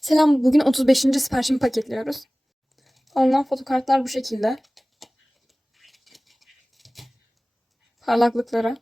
Selam, bugün 35. siparişimi paketliyoruz. Alınan fotokartlar bu şekilde. Parlaklıkları.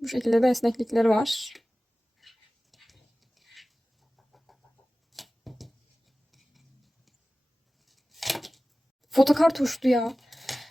Bu şekilde de esneklikleri var. Fotokart uçtu ya.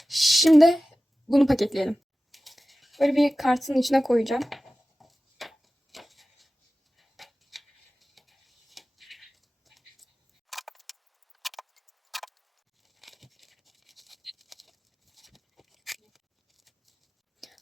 Şimdi bunu paketleyelim. Böyle bir kartın içine koyacağım.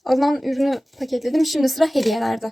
Alınan ürünü paketledim. Şimdi sıra hediyelerde.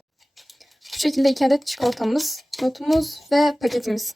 Bu şekilde iki adet çikolatamız, notumuz ve paketimiz.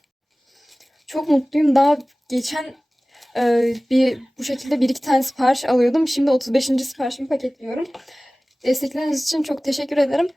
Çok mutluyum. Daha geçen e, bir bu şekilde bir iki tane sipariş alıyordum. Şimdi 35. siparişimi paketliyorum. Destekleriniz için çok teşekkür ederim.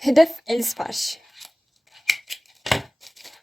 Hedef 50 sipariş.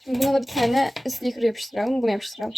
Şimdi buna da bir tane sticker yapıştıralım. Bunu yapıştıralım.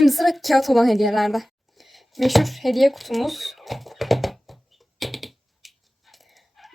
Şimdi sıra kağıt olan hediyelerde. Meşhur hediye kutumuz.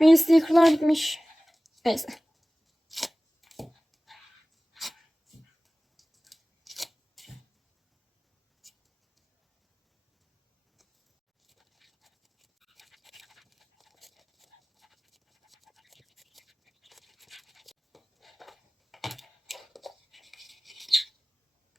Benim stickerlar bitmiş. Neyse.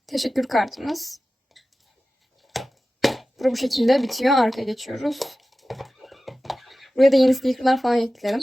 Teşekkür kartımız. Bura bu şekilde bitiyor. Arkaya geçiyoruz. Buraya da yeni stickerlar falan eklerim.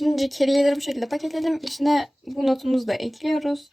Şimdi hediyeleri bu şekilde paketledim. İçine bu notumuzu da ekliyoruz.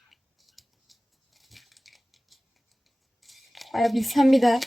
Baya bilsem bir de.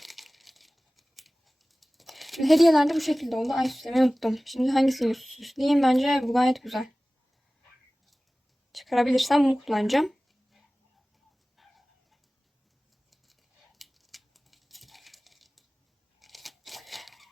Şimdi hediyeler de bu şekilde oldu. Ay süslemeyi unuttum. Şimdi hangisini süsleyeyim? Bence bu gayet güzel. Çıkarabilirsem bunu kullanacağım.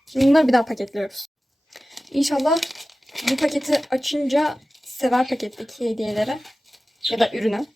Şimdi bunları bir daha paketliyoruz. İnşallah bu paketi açınca sever paketteki hediyeleri ya da ürünü.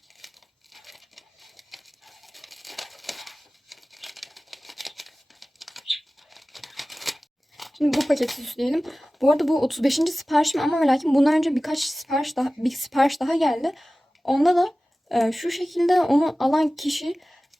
Şimdi bu paketi süsleyelim. Bu arada bu 35. siparişim ama ve lakin bundan önce birkaç sipariş daha bir sipariş daha geldi. Onda da e, şu şekilde onu alan kişi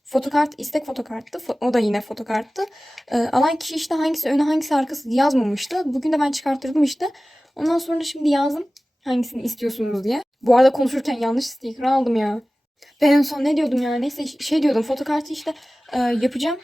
fotokart istek fotokarttı. Fo- o da yine fotokarttı. E, alan kişi işte hangisi önü hangisi arkası yazmamıştı. Bugün de ben çıkarttırdım işte. Ondan sonra şimdi yazdım hangisini istiyorsunuz diye. Bu arada konuşurken yanlış sticker aldım ya. Ben en son ne diyordum ya neyse şey diyordum fotokartı işte e, yapacağım.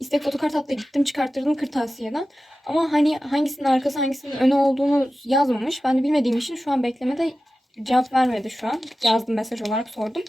İstek fotokart hatta gittim çıkarttırdım kırtasiyeden. Ama hani hangisinin arkası hangisinin önü olduğunu yazmamış. Ben de bilmediğim için şu an beklemede cevap vermedi şu an. Yazdım mesaj olarak sordum.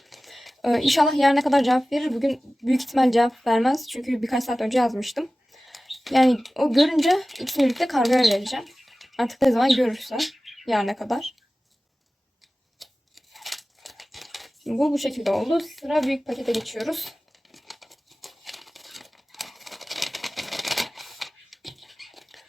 Ee, inşallah yarına kadar cevap verir. Bugün büyük ihtimal cevap vermez. Çünkü birkaç saat önce yazmıştım. Yani o görünce ikisini birlikte kargoya vereceğim. Artık ne zaman görürse yarına kadar. Şimdi bu bu şekilde oldu. Sıra büyük pakete geçiyoruz.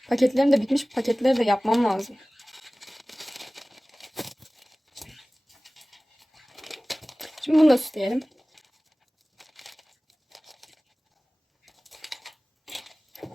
Paketlerim de bitmiş. Paketleri de yapmam lazım. Şimdi bunu da süsleyelim.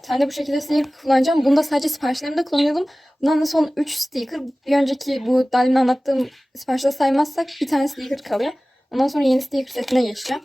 Tane bu şekilde sticker kullanacağım. Bunu da sadece siparişlerimde kullanıyordum. Bundan da son 3 sticker. Bir önceki bu daha anlattığım siparişte saymazsak bir tane sticker kalıyor. Ondan sonra yeni sticker setine geçeceğim.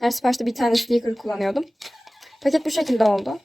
Her siparişte bir tane sticker kullanıyordum. Paket bu şekilde oldu.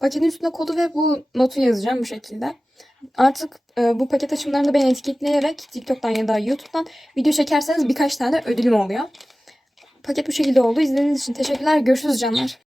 Paketin üstüne kodu ve bu notu yazacağım bu şekilde. Artık e, bu paket açımlarında beni etiketleyerek TikTok'tan ya da YouTube'dan video çekerseniz birkaç tane ödülüm oluyor. Paket bu şekilde oldu. İzlediğiniz için teşekkürler. Görüşürüz canlar.